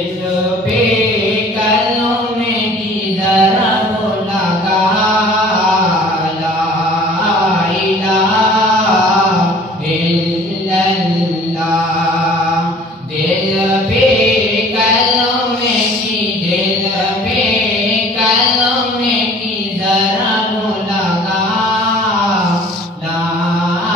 It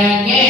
Yeah.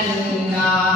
and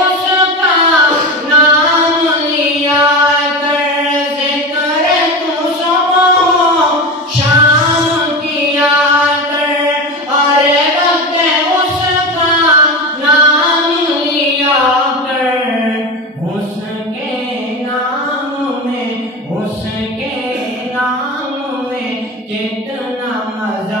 कितना मज़ा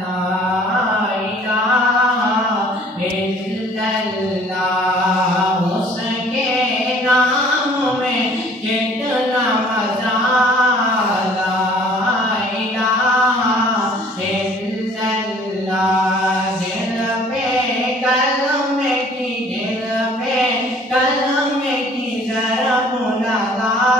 ला इलाहा